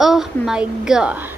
Oh my god.